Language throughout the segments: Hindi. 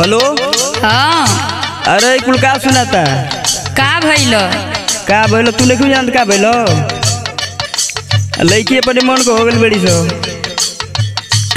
हेलो? हाँ। अरे कुल का सुनाता का भइल? का भइल? तू नहीं जानत का भइल? लड़की अपने मन को हो गई बड़ी सो।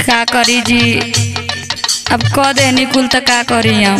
का करी जी? अब कह देनी कुल तो का करी हम?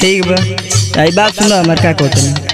ठीक बा। आई बात सुनो हमार का कहते हैं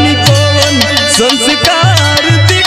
संस्कार के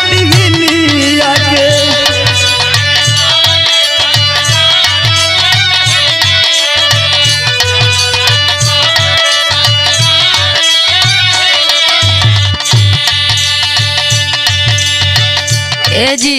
ए जी।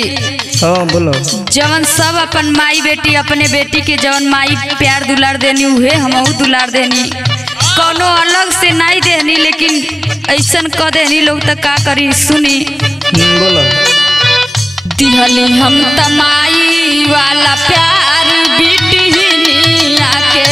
हाँ बोलो। जवन सब अपन माई बेटी अपने बेटी के जवन माई प्यार दुलार देनी उहे हमहू दुलार देनी। कोनो अलग से नहीं देनी लेकिन ऐसन कह देनी लोग तो का करी सुनी? बोलो। दिहली हम तमाई वाला प्यार बिटिया के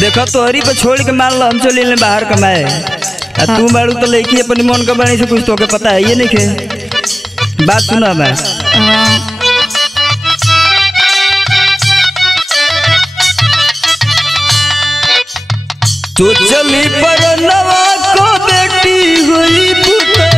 देखो तोहरी पे छोड़ के मान लो हम चले ले बाहर कमाए। आ तू बाड़ू तो लड़की अपने मन के बनी से कुछ तो के पता है ये नहीं के बात सुना मैं हाँ। तो चली पर नवा को बेटी हुई पुतरी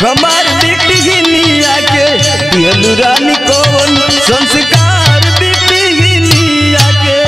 हमार बेटी हिनिया के रानी कौन? संस्कार बेटी हिनिया के।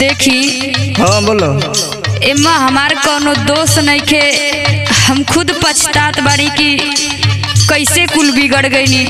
देखी? हाँ बोलो। एमा हमार कोनो दोष नहीं के हम खुद पछतात बाड़ी कि कैसे कुल बिगड़ गईनी?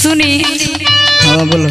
सुनी। हाँ बोलो।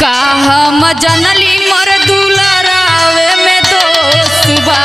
का हम जनली मर दुलरावे में दोष बा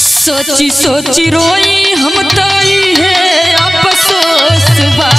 सोची सोची रोई हम तो है अफसोस बा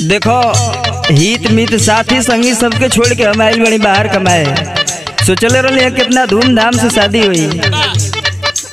देखो हित मित साथी संगी सबके छोड़ के हम आई बड़ी बाहर कमाए। सोचले रही कितना धूमधाम से शादी हुई।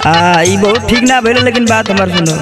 आ ये बहुत ठीक ना भेल लेकिन बात हमार सुनो।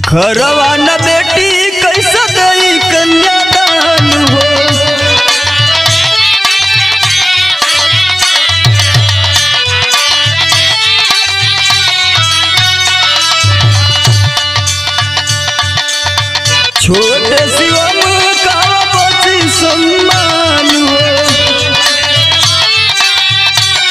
घरवा न बेटी कैसे गई देनी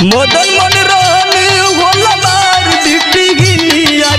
मदन मन होला मार बिटी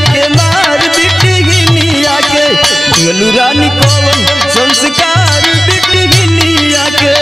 के मार बिटी के। गलू रानी कौन संस्कार बिटी के।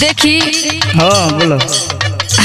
देखी हाँ बोलो।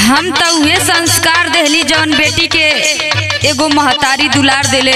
हम तो उहे संस्कार देहली जौन बेटी के। एगो महतारी दुलार देले।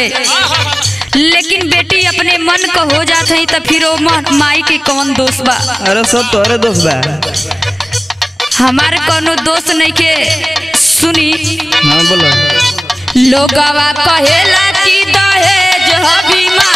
लेकिन बेटी अपने मन को हो जात है तो फिर माई के कौन दोष बा? अरे सब तोरे दोस्त बा। हमारे कोनो दोस्त नहीं के। सुनी। हाँ बोलो। लोगवा कहेला कि दहेज ह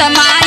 Tamara.